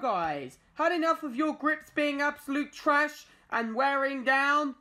Guys, had enough of your grips being absolute trash and wearing down?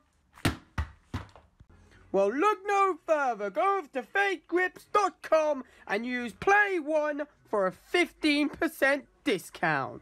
Well, look no further. Go to fakegrips.com and use play1 for a 15% discount.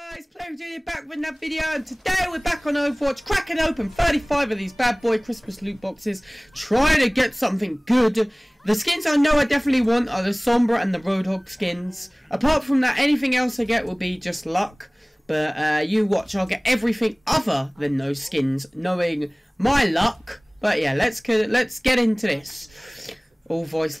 Guys, Player Junior back with another video and today we're back on Overwatch cracking open 35 of these bad boy Christmas loot boxes trying to get something good. The skins I know I definitely want are the Sombra and the Roadhog skins. Apart from that, anything else I get will be just luck. But uh, you watch, I'll get everything other than those skins knowing my luck. But yeah, let's let's get into this. All voice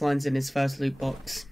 lines in his first loot box.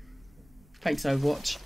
Thanks, Overwatch.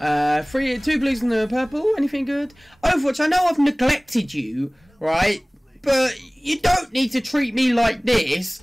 Uh, three, two blues and a purple. Anything good? Overwatch, I know I've neglected you, right? But you don't need to treat me like this,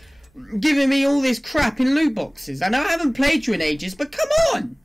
giving me all this crap in loot boxes. I know I haven't played you in ages, but come on!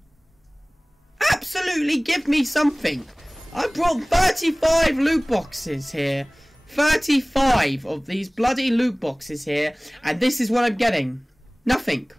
Absolutely give me something. I brought 35 loot boxes here. 35 of these bloody loot boxes here. And this is what I'm getting. Nothing.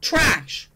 Trash.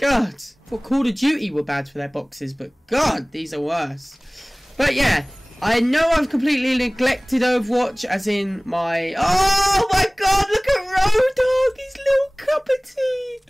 God. Thought Call of Duty were bad for their boxes. But God, these are worse. But yeah. I know I've completely neglected Overwatch. As in my... Oh my God. Look at Roadhog. His little cup of tea.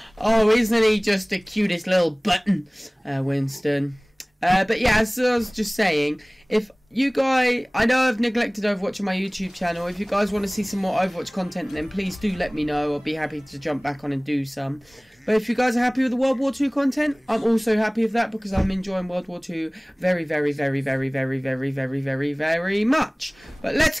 Oh, isn't he just the cutest little button? Uh, Winston. Uh, but yeah, as I was just saying, if you guys, I know I've neglected Overwatch on my YouTube channel. If you guys want to see some more Overwatch content, then please do let me know. I'll be happy to jump back on and do some. But if you guys are happy with the World War II content, I'm also happy with that because I'm enjoying World War II very, very, very, very, very, very, very, very, very much. But let's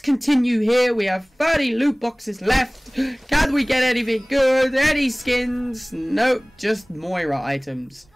continue here. We have 30 loot boxes left. Can we get anything good? Any skins? Nope, just Moira items.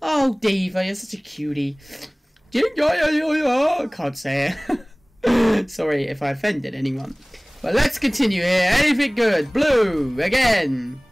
Oh, D.Va, you're such a cutie. Oh, can't say it. Sorry if I offended anyone. But let's continue here. Anything good? Blue, again.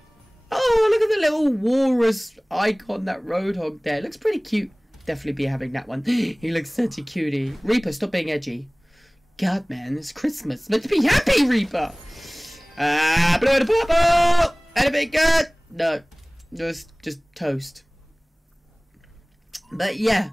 Little walrus icon, that roadhog there. Looks pretty cute. Definitely be having that one. he looks such a cutie. Reaper, stop being edgy. God, man, it's Christmas. Let's be happy, Reaper. Ah, uh, blue and purple. Anything good? No. Just, just toast. But yeah.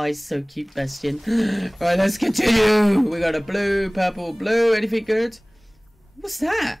Oh, so cute, Bastion. Right, let's continue. We got a blue, purple, blue. Anything good? What's that?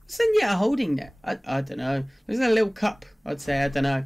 What's Zenyatta holding there? I, I don't know. There's a little cup, I'd say. I don't know.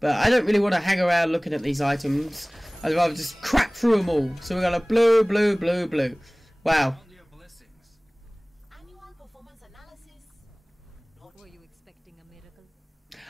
But I don't really want to hang around looking at these items. I'd rather just crack through them all. So we got a blue, blue, blue, blue. Wow.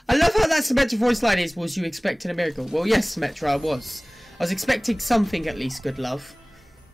I love how that Symmetra voice line is, was you expecting a miracle? Well, yes, Symmetra, I was. I was expecting something at least, good love.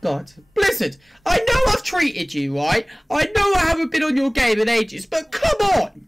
God. Blizzard, I know I've treated you, right? I know I haven't been on your game in ages, but come on!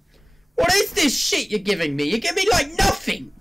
What is this shit you're giving me? You're giving me, like, nothing!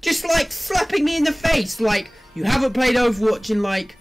Just, like, slapping me in the face, like, you haven't played Overwatch in, like,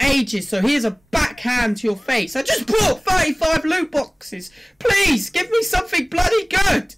ages, so here's a backhand to your face. I just bought 35 loot boxes! Please, give me something bloody good!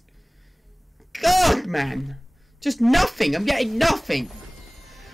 God, man. Just nothing. I'm getting nothing.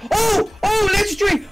Oh! Oh, legendary!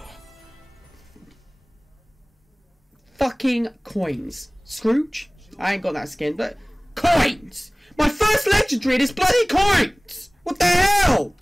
Fucking coins. Scrooge? I ain't got that skin, but... Coins! My first legendary is bloody coins! What the hell?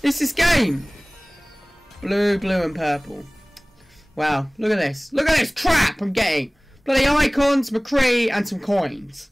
This is game. Blue, blue, and purple. Wow, look at this. Look at this crap I'm getting. Bloody icons, McCree, and some coins.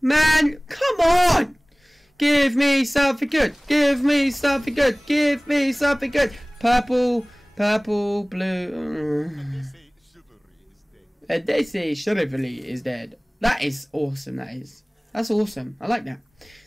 Man, come on! Give me something good. Give me something good. Give me something good. Purple, purple, blue. And they say chivalry is dead. That is awesome. That is. That's awesome. I like that.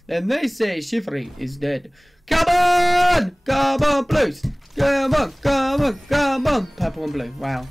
Then they say chivalry is dead. Come on! Come on, blues! Come on, come on, come on! Purple and blue. Wow.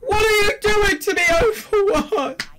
What are you doing to me, Overwatch?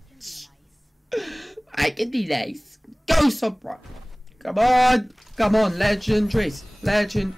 I can be nice. Go, Sombra. Come on. Come on, legendaries. Legend.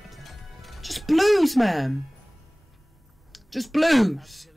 Just blues, man. Just blues.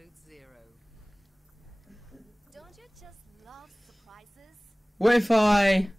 What if I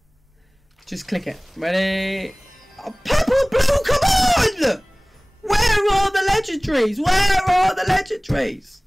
just click it? Ready? Oh, purple blue, come on! Where are the legendaries? Where are the legendaries?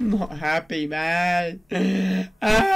I'm not happy, man. Ah,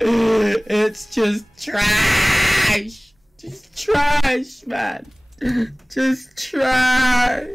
it's just trash. Just trash, man. Just trash.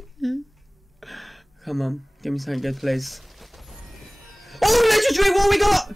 Come on, give me something good, please. Oh, legendary! What we got?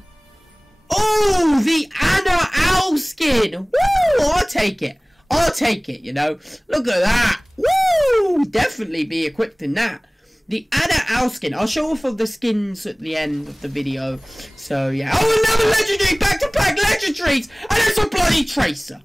Oh, the Ana Owl skin. Woo! I'll take it. I'll take it. You know, look at that. Woo! Definitely be equipped in that. The Ana Owl skin. I'll show off all the skins at the end of the video. So yeah. Oh, another legendary back-to-back legendaries, and it's a bloody tracer.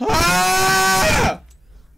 Ah!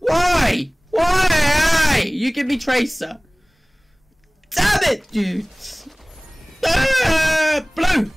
Why? Why? You give me tracer. Damn it, dude. Ah, blue.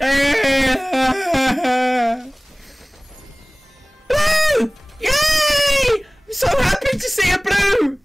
Ah. So happy to see a blue!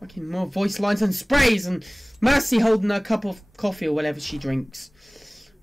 Fucking more voice lines and sprays and Mercy holding her cup of coffee or whatever she drinks.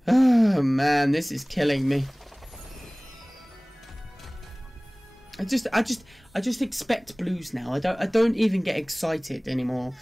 Oh man, this is killing me. I just, I just, I just expect blues now. I don't, I don't even get excited anymore.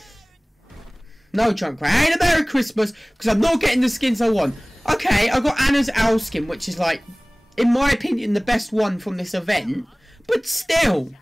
No, Junkrat, I ain't a Merry Christmas because I'm not getting the skins I want. Okay, I got Ana's owl skin, which is like, in my opinion, the best one from this event. But still,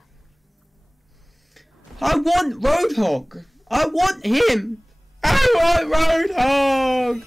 I want Roadhog. I want him. Oh, I want Roadhog.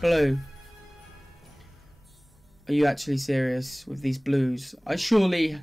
Blue. Are you actually serious with these blues? I surely...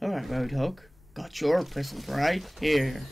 Alright, Roadhog. Got your present right here.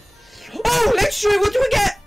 Oh, legendary! What do we get?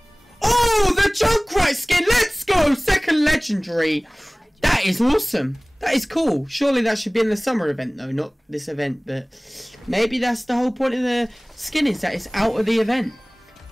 Oh, the Junkrat skin! Let's go! Second legendary. That is awesome. That is cool. Surely that should be in the summer event, though. Not this event, but... Maybe that's the whole point of the skin, is that it's out of the event.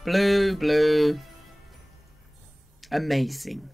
Blue, blue. Amazing.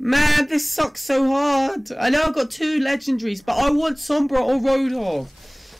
Man, this sucks so hard. I know I've got two legendaries, but I want Sombra or Roadhog.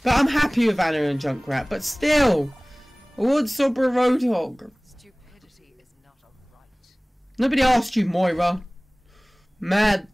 But I'm happy with Ana and Junkrat, but still. I want Sombra Roadhog. Stupidity is not a right. Nobody asked you, Moira. Mad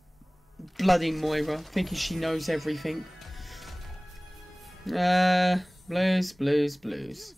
bloody Moira, thinking she knows everything. Uh, blues, blues, blues.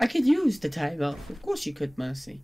I could use the time off. Of course you could, Mercy.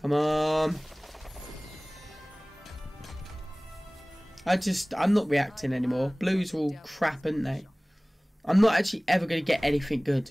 Come on. I just, I'm not reacting anymore. Blues are all crap, aren't they? I'm not actually ever going to get anything good.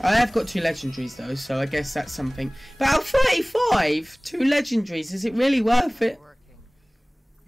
I have got two legendaries though, so I guess that's something. But at 35, two legendaries, is it really worth it?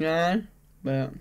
No, but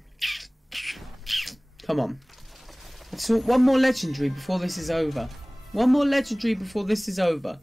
come on. Let's one more legendary before this is over. One more legendary before this is over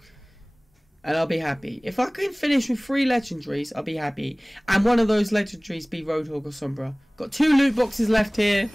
and I'll be happy. If I can finish with three legendaries, I'll be happy. And one of those legendaries be Roadhog or Sombra. Got two loot boxes left here.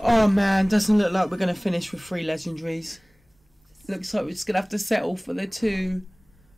Oh man, doesn't look like we're going to finish with three legendaries. Looks like we're just going to have to settle for the two.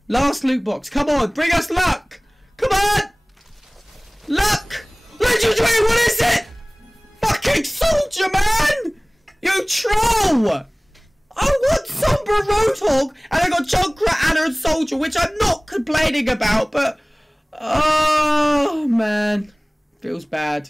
Last loot box. Come on, bring us luck. Come on. Luck. Soldier, man. You troll. I want Sombra Roadhog, and I got Junkrat, Ana, and Soldier, which I'm not complaining about, but... Oh, man. Feels bad.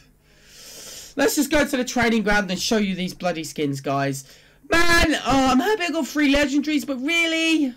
Let's just go to the training ground and show you these bloody skins, guys. Man, oh, I'm happy I got three legendaries, but really?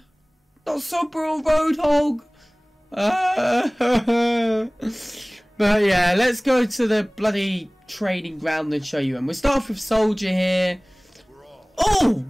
Not Sombra or Roadhog? Uh, but yeah, let's go to the bloody training ground and show you. And we'll start off with Soldier here. Oh!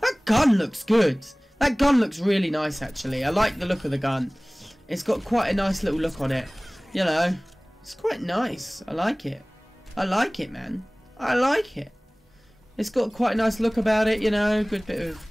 That gun looks good. That gun looks really nice, actually. I like the look of the gun. It's got quite a nice little look on it. You know, it's quite nice. I like it. I like it, man. I like it. It's got quite a nice look about it, you know. Good bit of...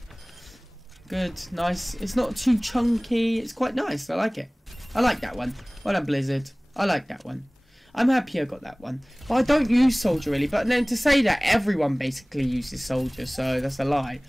Good, nice. It's not too chunky. It's quite nice. I like it. I like that one. Well done, Blizzard. I like that one. I'm happy I got that one. But I don't use Soldier, really. But then to say that, everyone basically uses Soldier. So that's a lie.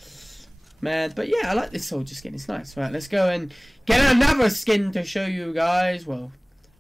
Man, but yeah, I like this soldier skin. It's nice. Right, let's go and get another skin to show you guys. Well,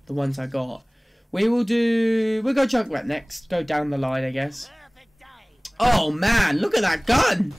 the ones I got. We will do... We'll go Junkrat next. Go down the line, I guess. Oh, man. Look at that gun.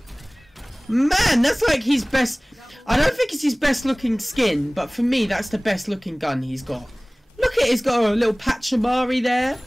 Man, that's like his best... I don't think it's his best looking skin, but for me, that's the best looking gun he's got. Look at it, he's got a little Pachimari there.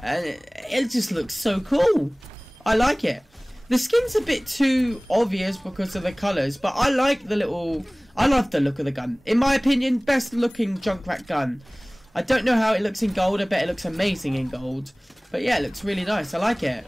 And it just looks so cool. I like it. The skin's a bit too obvious because of the colours, but I like the little... I love the look of the gun. In my opinion, best looking Junkrat gun. I don't know how it looks in gold. I bet it looks amazing in gold. But yeah, it looks really nice. I like it.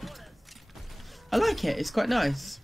I like it. It's quite nice.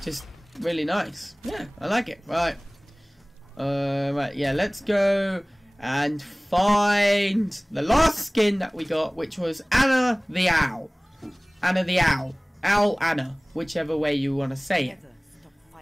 Just really nice. Yeah, I like it. Right. Uh, right, yeah, let's go and find the last skin that we got, which was Ana the Owl. Ana the Owl. Owl Ana, whichever way you want to say it.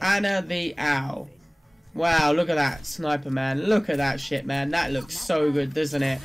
Ana the Owl. Wow, look at that sniper, man. Look at that shit, man. That looks so good, doesn't it?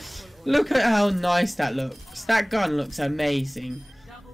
Look at how nice that looks. That gun looks amazing.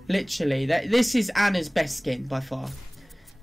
Literally, that this is Ana's best skin by far.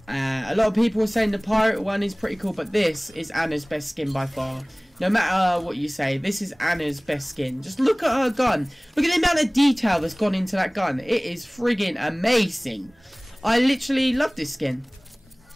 Uh, a lot of people are saying the pirate one is pretty cool, but this is Ana's best skin by far. No matter what you say, this is Ana's best skin. Just look at her gun. Look at the amount of detail that's gone into that gun. It is friggin' amazing. I literally love this skin.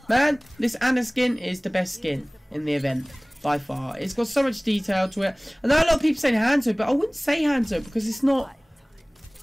Man, this Ana skin is the best skin in the event by far. It's got so much detail to it. I know a lot of people saying Hanzo, but I wouldn't say Hanzo because it's not...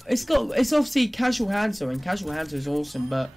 It's got... It's obviously casual Hanzo, and casual Hanzo is awesome, but...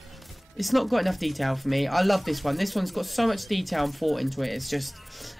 It's not got enough detail for me. I love this one. This one's got so much detail and thought into it. It's just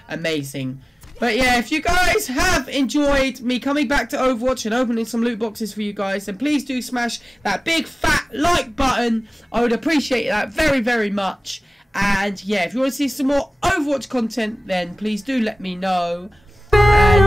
amazing. But yeah, if you guys have enjoyed me coming back to Overwatch and opening some loot boxes for you guys, then please do smash that big fat like button. I would appreciate that very, very much. And yeah, if you want to see some more Overwatch content, then please do let me know. Uh,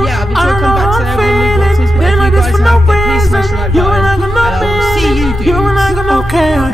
yeah, I'll be sure to come back to everyone who watches, But if you guys have the peace smash the like button. And I will see you dudes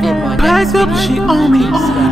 in my next video. She on me,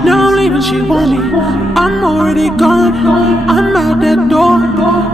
no leaving she want me. I'm already gone, I'm out that door.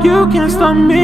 You can't stop me,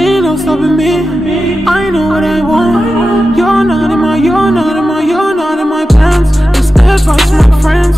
ain't no stopping me. I know what I want. You're not in my, you're not in my, you're not in my plans. It's advice my friends.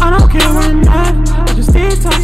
I don't care where I'm at, I just detox.